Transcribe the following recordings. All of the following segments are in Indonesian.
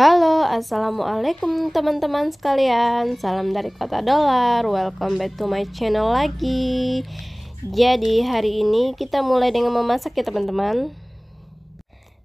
Halo, assalamualaikum teman-teman sekalian. Salam dari Kota Dolar. Welcome back to my channel lagi. Jadi hari ini kita mulai dengan memasak ya teman-teman.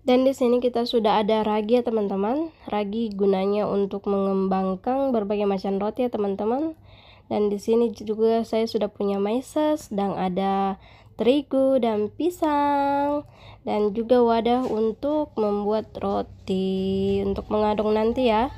Dan di sini kita sudah ada ragi ya teman-teman. Ragi gunanya untuk mengembangkan berbagai macam roti ya teman-teman. Dan di sini juga saya sudah punya maises dan ada terigu dan pisang. Dan juga wadah untuk membuat roti. Untuk mengaduk nanti ya.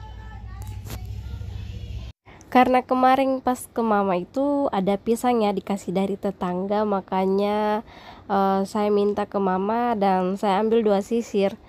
Karena kemarin pas ke mama itu ada pisang ya dikasih dari tetangga makanya uh, saya minta ke mama dan saya ambil dua sisir.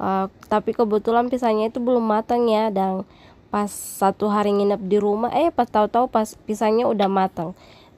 Uh, tapi kebetulan pisangnya itu belum matang ya. Dan pas satu hari nginep di rumah eh pas tahu-tahu pas pisangnya udah matang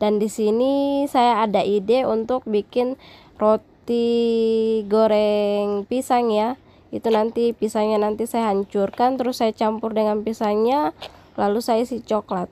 dan di sini saya ada ide untuk bikin roti goreng pisang ya. Itu nanti pisangnya nanti saya hancurkan terus saya campur dengan pisangnya lalu saya isi coklat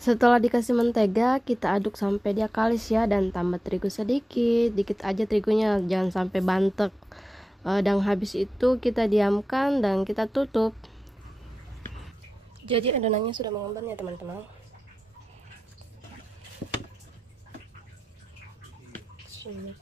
setelah dikasih mentega kita aduk sampai dia kalis ya dan tambah terigu sedikit. Dikit aja terigunya jangan sampai bantek. Uh, dan habis itu kita diamkan dan kita tutup. Jadi adonannya sudah mengembang ya teman-teman?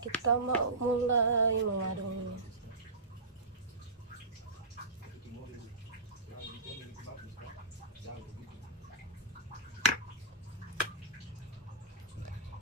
Kita mau mulai mengaduknya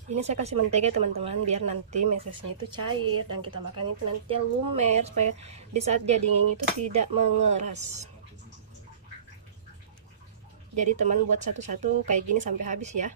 ini saya kasih mentega teman-teman biar nanti mesesnya itu cair dan kita makan itu nanti dia lumer supaya di saat dia dingin itu tidak mengeras. Jadi teman buat satu-satu kayak gini sampai habis ya.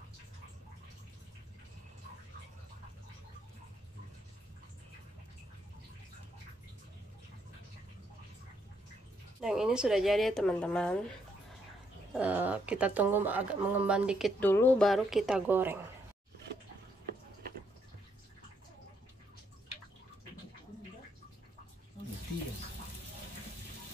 Yang ini sudah jadi ya teman-teman. Uh, kita tunggu agak mengembang dikit dulu baru kita goreng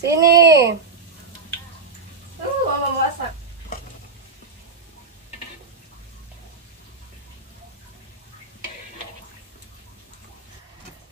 Sini. Uh, mama masak.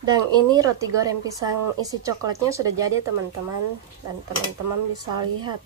Dan ini roti goreng pisang isi coklatnya sudah jadi teman-teman. Dan teman-teman bisa lihat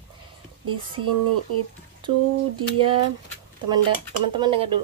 di sini itu dia. Teman-teman dengar dulu.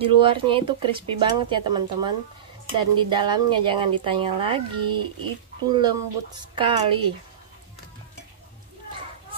Di luarnya itu crispy banget ya teman-teman. Dan di dalamnya jangan ditanya lagi itu lembut sekali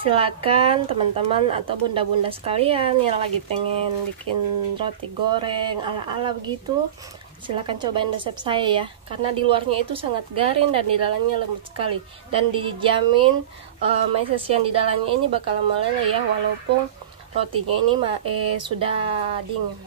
silakan teman-teman atau bunda-bunda sekalian yang lagi pengen bikin roti goreng ala-ala begitu silahkan cobain resep saya ya. Karena di luarnya itu sangat garing dan di dalamnya lembut sekali. Dan dijamin uh, meses yang di dalamnya ini bakal meleleh ya walaupun rotinya ini eh, sudah dingin.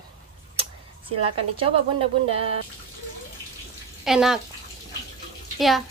Silahkan dicoba bunda-bunda. Enak. Ya.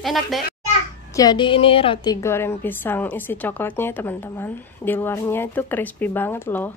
Enak deh jadi ini roti goreng pisang isi coklatnya teman-teman. Di luarnya itu crispy banget loh.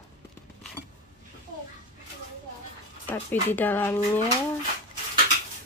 Tapi di dalamnya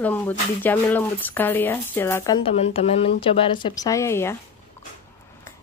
lembut dijamin lembut sekali ya. Silahkan teman-teman mencoba resep saya ya.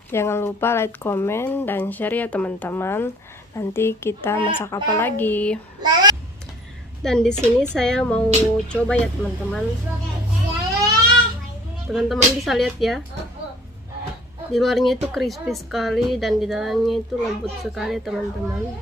Jangan lupa like comment dan share ya teman-teman. Nanti kita masak apa lagi? Dan di sini saya mau coba ya teman-teman teman-teman bisa lihat ya. Di luarnya itu crispy sekali dan di dalamnya itu lembut sekali teman-teman.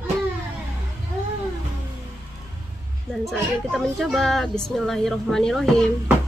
Dan saatnya kita mencoba. Bismillahirrohmanirrohim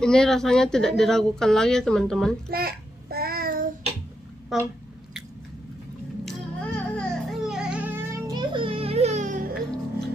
ini rasanya tidak diragukan lagi ya teman-teman. Mau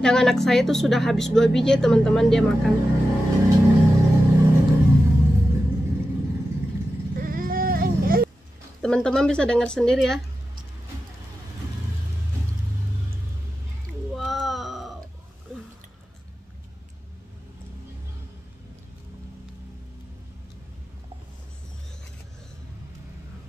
yang anak saya itu sudah habis dua biji teman-teman dia makan. Teman-teman bisa dengar sendiri ya. Wow.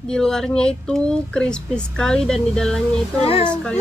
Di luarnya itu crispy sekali dan di dalamnya itu lembut sekali.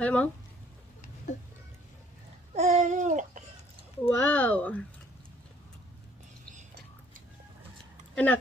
Teman-teman mau Wow. Enak.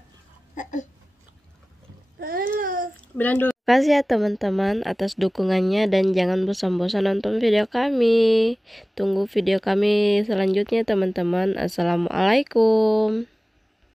Bilang dulu. Terima kasih ya teman-teman atas dukungannya dan jangan bosan-bosan nonton video kami. Tunggu video kami selanjutnya teman-teman. Assalamualaikum.